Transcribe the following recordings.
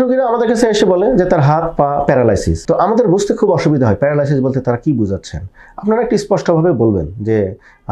রোগীরা আমাদের কাছে এসে বলে যে তার হাত পা প্যারালাইসিস। তো আমাদের বুঝতে খুব অসুবিধা হয় প্যারালাইসিস বলতে তারা কি বোঝাচ্ছেন? আপনারা একটু স্পষ্টভাবে বলবেন যে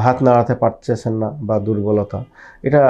হাত নাড়াতে পারতেছেন না বা দুর্বলতা। এটা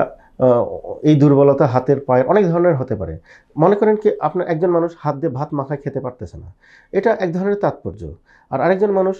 এই দুর্বলতা হাতের পায়ের অনেক ধরনের হতে পারে। মনে করেন কি আপনার একজন মানুষ হাত দিয়ে ভাত মাখায় খেতে পারতেছে না। এটা এক ধরনের তাৎপর্য। আর আরেকজন মানুষ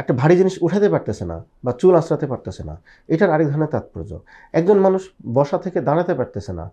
একটা ভারী জিনিস উঠাতে পারতেছে না বা চুল আঁচড়াতে পারতেছে না। এটার আরেক ধরনের তাৎপর্য। একজন মানুষ বসা থেকে দাঁড়াতে পারতেছে না।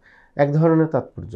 এক ধরনের তাৎপর্য।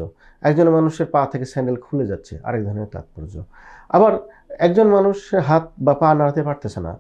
একজন মানুষের পা থেকে স্যান্ডেল খুলে যাচ্ছে, আরেক ধরনের তাৎপর্য। আবার একজন মানুষ হাত বা পা নাড়াতে পারতেছে না।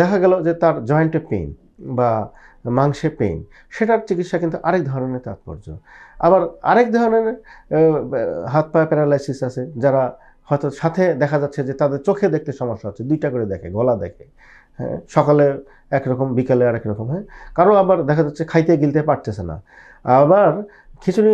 দেখা গেল যে তার জয়েন্টে পেইন বা মাংসে পেইন সেটার চিকিৎসা কিন্তু আরেক ধরনের তাৎপর্য। আবার আরেক ধরনের হাত পা প্যারালাইসিস আছে, যারা হয়তো সাথে দেখা যাচ্ছে যে তাদের চোখে দেখতে সমস্যা হচ্ছে, দুইটা করে দেখে, গলা দেখে। হ্যাঁ সকালে একরকম, বিকালে আরেক রকম হ্যাঁ। কারও আবার দেখা যাচ্ছে খাইতে গিলতে পারতেছে না। আবার খিচুড়ি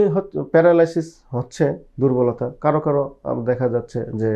প্যারালাইসিস হচ্ছে দুর্বলতা। কারও কারও দেখা যাচ্ছে যে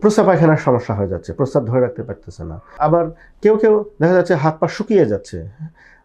প্রস্রাব পায়খানার সমস্যা হয়ে যাচ্ছে, প্রস্রাব ধরে রাখতে পারতেছে না। আবার কেউ কেউ দেখা যাচ্ছে হাত পা শুকিয়ে যাচ্ছে,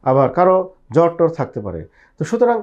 আবার কারও জ্বর টর থাকতে পারে। তো সুতরাং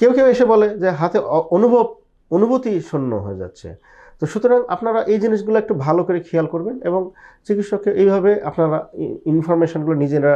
কেউ কেউ এসে বলে যে হাতে অনুভব, অনুভূতি শূন্য হয়ে যাচ্ছে। তো সুতরাং আপনারা এই জিনিসগুলো একটু ভালো করে খেয়াল করবেন এবং চিকিৎসককে এইভাবে আপনারা ইনফরমেশনগুলো নিজেরা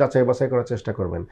যাচাই বাছাই করার চেষ্টা করবেন।